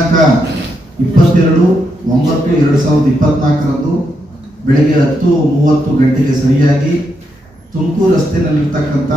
ದಿನಾಂಕ ಇಪ್ಪತ್ತೆರಡು ಒಂಬತ್ತು ಎರಡು ಸಾವಿರದ ಇಪ್ಪತ್ನಾಲ್ಕರಂದು ಬೆಳಗ್ಗೆ ಹತ್ತು ಮೂವತ್ತು ಗಂಟೆಗೆ ಸರಿಯಾಗಿ ತುಮಕೂರು ರಸ್ತೆಯಲ್ಲಿರ್ತಕ್ಕಂಥ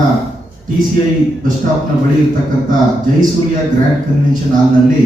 ಟಿ ಸಿ ಐ ಬಸ್ ಸ್ಟಾಪ್ನ ಬಳಿ ಇರ್ತಕ್ಕಂಥ ಜೈಸೂರ್ಯ ಗ್ರ್ಯಾಂಡ್ ಕನ್ವೆನ್ಷನ್ ಹಾಲ್ನಲ್ಲಿ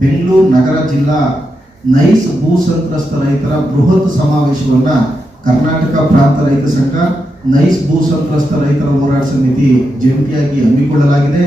ಬೆಂಗಳೂರು ನಗರ ಜಿಲ್ಲಾ ನೈಸ್ ಭೂ ಸಂತ್ರಸ್ತ ರೈತರ ಬೃಹತ್ ಸಮಾವೇಶವನ್ನು ಕರ್ನಾಟಕ ಪ್ರಾಂತ ರೈತ ಸಂಘ ನೈಸ್ ಭೂ ಸಂತ್ರಸ್ತ ರೈತರ ಹೋರಾಟ ಸಮಿತಿ ಜಂಟಿಯಾಗಿ ಹಮ್ಮಿಕೊಳ್ಳಲಾಗಿದೆ.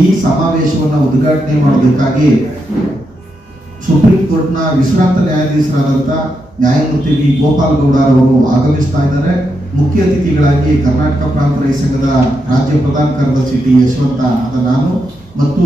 ಈ ಸಮಾವೇಶವನ್ನು ಉದ್ಘಾಟನೆ ಮಾಡೋದಕ್ಕಾಗಿ ಸುಪ್ರೀಂ ಕೋರ್ಟ್ನ ವಿಶ್ರಾಂತ ನ್ಯಾಯಾಧೀಶರಾದಂಥ ನ್ಯಾಯಮೂರ್ತಿ ವಿ. ಗೋಪಾಲ್ ಗೌಡ ಅವರು ಆಗಮಿಸ್ತಾ ಇದ್ದಾರೆ. ಮುಖ್ಯ ಅತಿಥಿಗಳಾಗಿ ಕರ್ನಾಟಕ ಪ್ರಾಂತ ರೈತ ಸಂಘದ ರಾಜ್ಯ ಪ್ರಧಾನ ಕಾರ್ಯದರ್ಶಿ ಟಿ. ಯಶವಂತ ಅದ ನಾನು ಮತ್ತು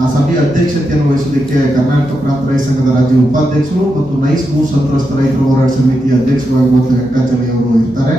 ಆ ಸಭೆಯ ಅಧ್ಯಕ್ಷತೆಯನ್ನು ವಹಿಸೋದಕ್ಕೆ ಕರ್ನಾಟಕ ಪ್ರಾಂತ ರೈತ ಸಂಘದ ರಾಜ್ಯ ಉಪಾಧ್ಯಕ್ಷರು ಮತ್ತು ನೈಸ್ ಭೂ ಸಂತ್ರಸ್ತ ರೈತರ ಹೋರಾಟ ಸಮಿತಿ ಅಧ್ಯಕ್ಷರಾಗಿರುವಂತಹ ವೆಂಕಟಾಚಲಿ ಅವರು ಇರ್ತಾರೆ.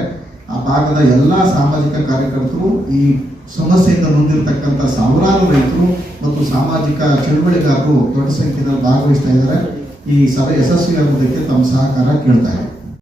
ಭಾಗದ ಎಲ್ಲ ಸಾಮಾಜಿಕ ಕಾರ್ಯಕರ್ತರು ಈ ಸಮಸ್ಯೆಯಿಂದ ನೊಂದಿರ್ತಕ್ಕಂಥ ಸಾವಿರಾರು ರೈತರು ಮತ್ತು ಸಾಮಾಜಿಕ ಚಳುವಳಿಗಾರರು ದೊಡ್ಡ ಸಂಖ್ಯೆಯಲ್ಲಿ ಭಾಗವಹಿಸ್ತಾ ಇದ್ದಾರೆ. ಈ ಸಭೆ ಯಶಸ್ವಿಯಾಗುವುದಕ್ಕೆ ತಮ್ಮ ಸಹಕಾರ ಕೇಳ್ತಾ ಇದ್ದಾರೆ